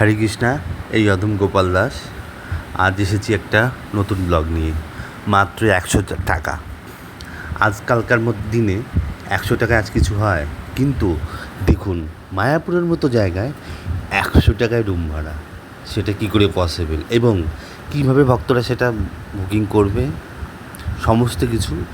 হরে কৃষ্ণা এই অধম গোপাল দাস। আজ এসেছি একটা নতুন ব্লগ নিয়ে। মাত্র একশো টাকা। আজকালকার মধ্যে দিনে একশো টাকা আজ কিছু হয়। কিন্তু দেখুন, মায়াপুরের মতো জায়গায় একশো টাকায় রুম ভাড়া। সেটা কী করে পসিবল এবং কীভাবে ভক্তরা সেটা বুকিং করবে? সমস্ত কিছু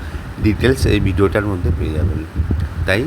ডিটেলস এই ভিডিওটার মধ্যে পেয়ে যাবেন। তাই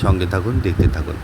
সঙ্গে থাকুন, দেখতে থাকুন।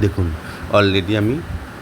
দেখুন অলরেডি আমি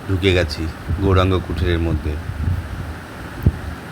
ঢুকে গেছি গৌরাঙ্গ কুঠিরের মধ্যে।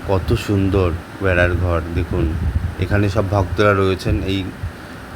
কত সুন্দর বেড়ার ঘর, দেখুন। এখানে সব ভক্তরা রয়েছেন, এই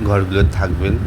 ঘরগুলো থাকবেন,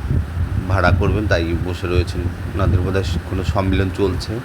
ভাড়া করবেন, তাই বসে রয়েছেন। ওনাদের বোধহয় কোনো সম্মেলন চলছে।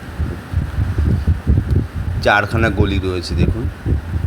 চারখানা গলি রয়েছে, দেখুন।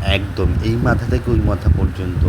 একদম এই মাথা থেকে ওই মাথা পর্যন্ত।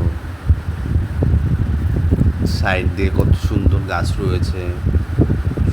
সাইড দিয়ে কত সুন্দর গাছ রয়েছে।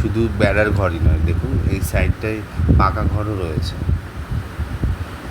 শুধু বেড়ার ঘরই নয়, দেখুন, এই সাইডটায় পাকা ঘরও রয়েছে।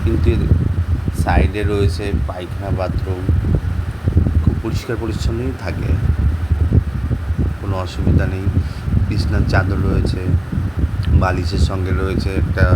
কিন্তু সাইডে রয়েছে পায়খানা, বাথরুম, খুব পরিষ্কার পরিচ্ছন্নই থাকে। কোনো অসুবিধা নেই। বিছনার চাদর রয়েছে, বালিশের সঙ্গে রয়েছে একটা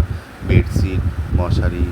বেডশিট, মশারি,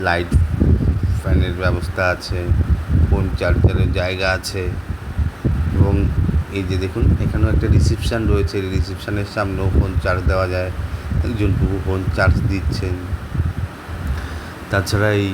লাইট ফ্যানের ব্যবস্থা আছে, ফোন চার্জারের জায়গা আছে এবং এই যে দেখুন, এখানেও একটা রিসিপশান রয়েছে। রিসিপশানের সামনেও ফোন চার্জ দেওয়া যায়। একজন প্রভু ফোন চার্জ দিচ্ছেন। তাছাড়া এই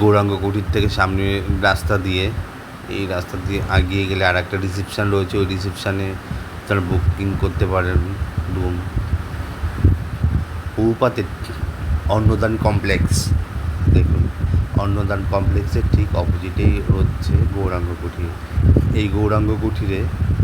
গৌরাঙ্গ কুটির থেকে সামনে রাস্তা দিয়ে, এই রাস্তা দিয়ে আগিয়ে গেলে আর একটা রিসিপশান রয়েছে। ওই রিসিপশানে তারা বুকিং করতে পারেন রুম পৌপাতে অন্নদান কমপ্লেক্স দেখুন। অন্নদান কমপ্লেক্সের ঠিক অপোজিটেই হচ্ছে গৌরাঙ্গ কুঠির। এই গৌরাঙ্গ কুঠিরে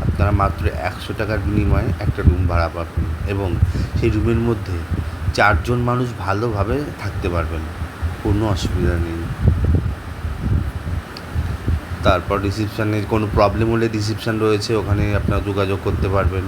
আপনারা মাত্র একশো টাকার বিনিময়ে একটা রুম ভাড়া পাবেন এবং সেই রুমের মধ্যে চারজন মানুষ ভালোভাবে থাকতে পারবেন, কোনো অসুবিধা নেই। তারপর রিসিপশানে কোনো প্রবলেম হলে রিসিপশান রয়েছে, ওখানে আপনারা যোগাযোগ করতে পারবেন।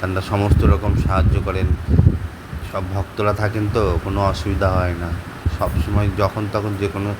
তারা সমস্ত রকম সাহায্য করেন। সব ভক্তরা থাকেন তো, কোনো অসুবিধা হয় না। সব সময় যখন তখন যে কোনো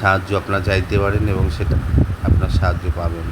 সাহায্য আপনারা চাইতে পারেন এবং সেটা আপনার সাহায্য পাবেন।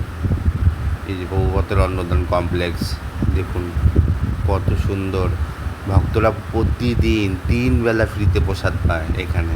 এই যে বহুপতের অন্নদান কমপ্লেক্স দেখুন কত সুন্দর। ভক্তরা প্রতিদিন তিন বেলা ফ্রিতে প্রসাদ পায় এখানে।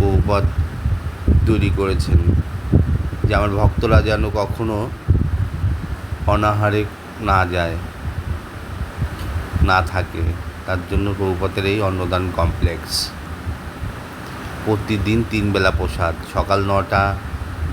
বহুপদ তৈরি করেছেন। যে আমার ভক্তরা যেন কখনো অনাহারে না যায়, না থাকে। তার জন্য বহুপতের এই অন্নদান কমপ্লেক্স প্রতিদিন তিন বেলা প্রসাদ, সকাল নটা,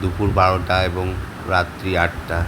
দুপুর বারোটা এবং রাত্রি আটটা।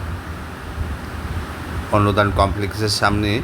অন্নদান কমপ্লেক্সের সামনে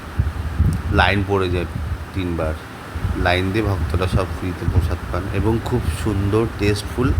লাইন পড়ে যায় তিনবার। লাইন দিয়ে ভক্তরা সব ফ্রিতে প্রসাদ পান এবং খুব সুন্দর, টেস্টফুল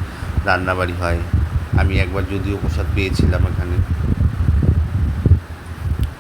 রান্নাবাড়ি হয়। আমি একবার যদিও প্রসাদ পেয়েছিলাম এখানে।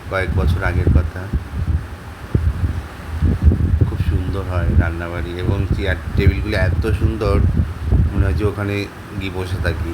কয়েক বছর আগের কথা। সুন্দর হয় রান্নাবাড়ি এবং চেয়ার টেবিলগুলো এত সুন্দর, মনে হয় যে ওখানে গিয়ে বসে থাকি।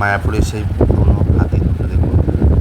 মায়াপুরের সেই পুরোনো হাতির দেখুন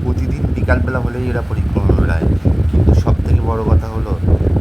প্রতিদিন বিকালবেলা হলেই এরা পরিক্রমা বেড়ায়। কিন্তু সব থেকে বড় কথা হলো,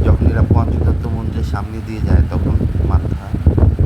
যখন এরা পঞ্চতত্ত্ব মন্দিরের সামনে দিয়ে যায়, তখন মাথা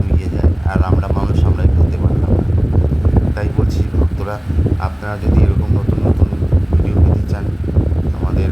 নুয়ে যায়, আর আমরা মানুষ আমরা ঢুকতে পারলাম তাই বলছি ভক্তরা, আপনারা যদি এরকম নতুন নতুন ভিডিও পেতে চান, আমাদের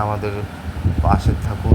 আমাদের পাশে থাকুন